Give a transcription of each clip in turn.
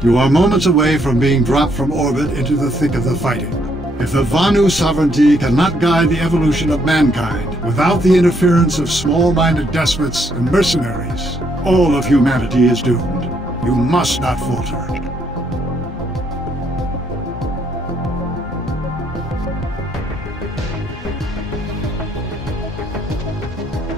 You are moments away from being dropped from orbit into the thick of the fighting. If the Vanu sovereignty cannot guide the evolution of mankind without the interference of small-minded despots and mercenaries, all of humanity is doomed. You must not falter.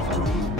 Thank you.